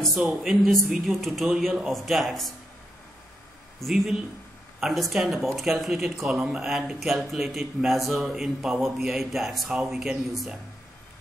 Friends, so in this video tutorial of DAX, we will understand about calculated column and calculated measure in Power BI DAX, how we can use them.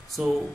So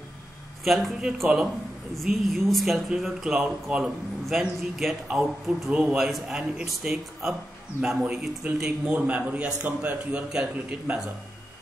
calculated column, we use calculated column when we get output row wise and it's take up memory. It will take more memory as compared to your calculated measure.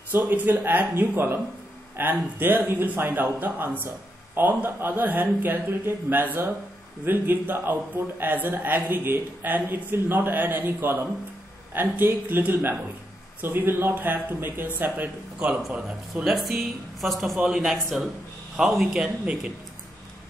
So it will add new column and there we will find out the answer. On the other hand, calculated measure will give the output as an aggregate and it will not add any column and take little memory. So we will not have to make a separate column for that. So let's see first of all in Excel how we can make it.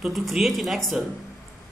So to create in Excel,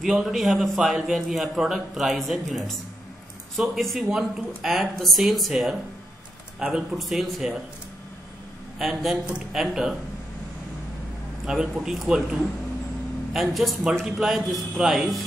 we already have a file where we have product, price and units. So if we want to add the sales here, I will put sales here and then put enter I will put equal to and just multiply this price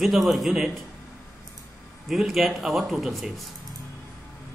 with our unit we will get our total sales.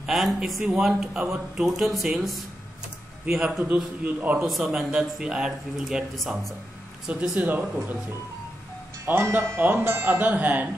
And if we want our total sales we have to do use auto sum and then we add we will get this answer. So this is our total sale. On the on the other hand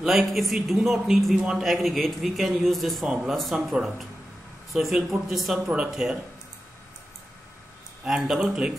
like if we do not need we want aggregate we can use this formula sum product. So if you'll put this sum product here and double click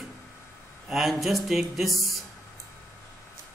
and just take this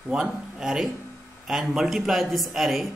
one array and multiply this array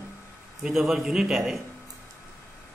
with our unit array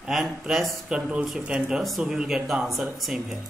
and press ctrl shift enter. So we will get the answer same here.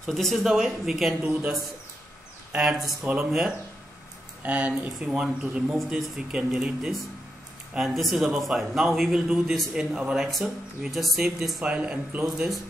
So this is the way we can do this add this column here. And if we want to remove this we can delete this. And this is our file. Now we will do this in our excel. We just save this file and close this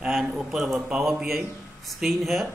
and open our power bi screen here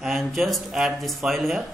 and just add this file here.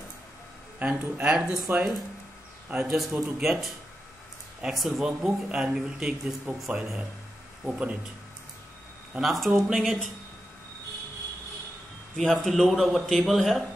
And to add this file I just go to get Excel workbook and we will take this book file here. Open it. And after opening it we have to load our table here.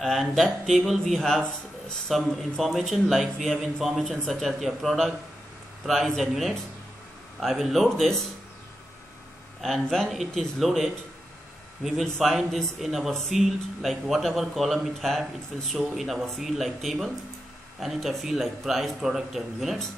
And that table we have some information like we have information such as your product price and units. I will load this. And when it is loaded we will find this in our field like whatever column it have it will show in our field like table and it a field like price product and units.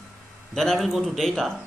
Then I will go to data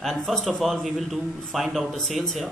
and first of all we will do find out the sales here.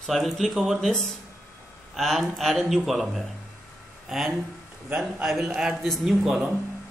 So I will click over this and add a new column here. And when I will add this new column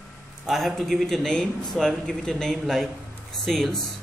I have to give it a name. So I will give it a name like sales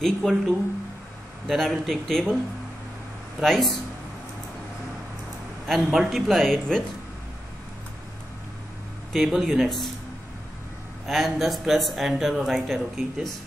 equal to then I will take table price and multiply it with table units. And thus press enter or right arrow key this.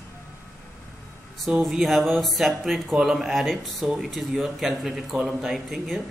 So we have a separate column added. So it is your calculated column type thing here.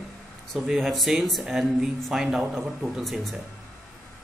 So we have sales and we find out our total sales here.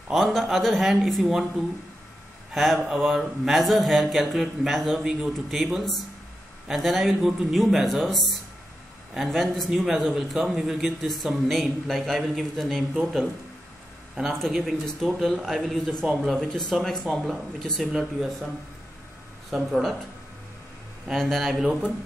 On the other hand if you want to have our measure here calculate measure we go to tables. And then I will go to new measures and when this new measure will come we will give this some name like I will give it the name total. And after giving this total I will use the formula which is sum x formula which is similar to your sum sum product. And then I will open.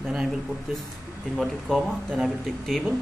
Then I will put this inverted comma. Then I will take table.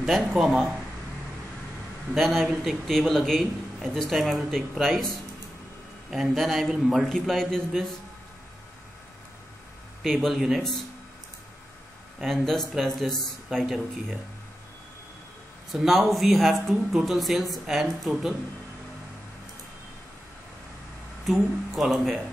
Then comma. Then I will take table again. At this time I will take price. And then I will multiply this with table units and thus press this right arrow key here. So now we have two total sales and total two column here.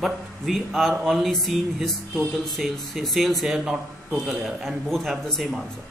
But we are only seeing his total sales sales here not total here and both have the same answer.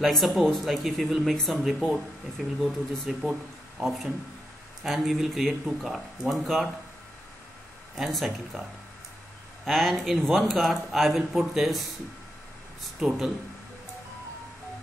Like suppose like if we will make some report if we will go to this report option and we will create two card one card and second card. And in one card I will put this total.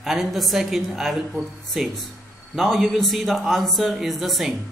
And in the second I will put sales. Now you will see the answer is the same.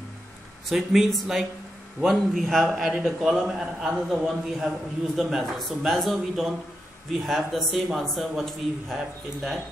So it means like one we have added a column and another one we have used the measure. So measure we don't we have the same answer what we have in that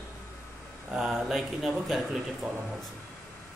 uh, like in our calculated column also.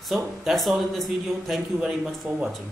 So that's all in this video. Thank you very much for watching